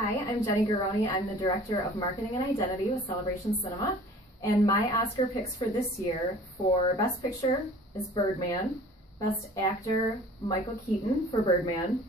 Hi, I'm Jenny Garone. I'm the Director of Marketing and Identity with Celebration Cinema. And my Oscar picks for this year for Best Picture is Birdman, Best Actor, Michael Keaton for Birdman,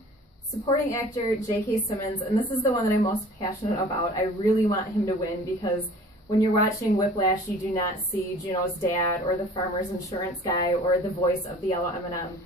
Supporting Actor, J.K. Simmons, and this is the one that I'm most passionate about. I really want him to win because when you're watching Whiplash, you do not see Juno's dad or the farmer's insurance guy or the voice of the yellow M&M.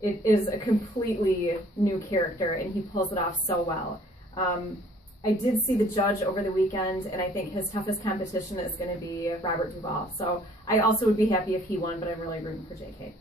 It is a completely new character and he pulls it off so well. Um, I did see the judge over the weekend, and I think his toughest competition is going to be Robert Duvall. So I also would be happy if he won, but I'm really rooting for JK.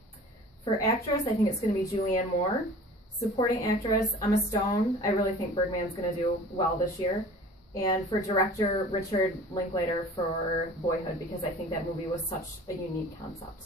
For actress, I think it's going to be Julianne Moore. Supporting actress, Emma Stone. I really think Birdman's going to do well this year. And for director, Richard Linklater for Boyhood, because I think that movie was such a unique concept.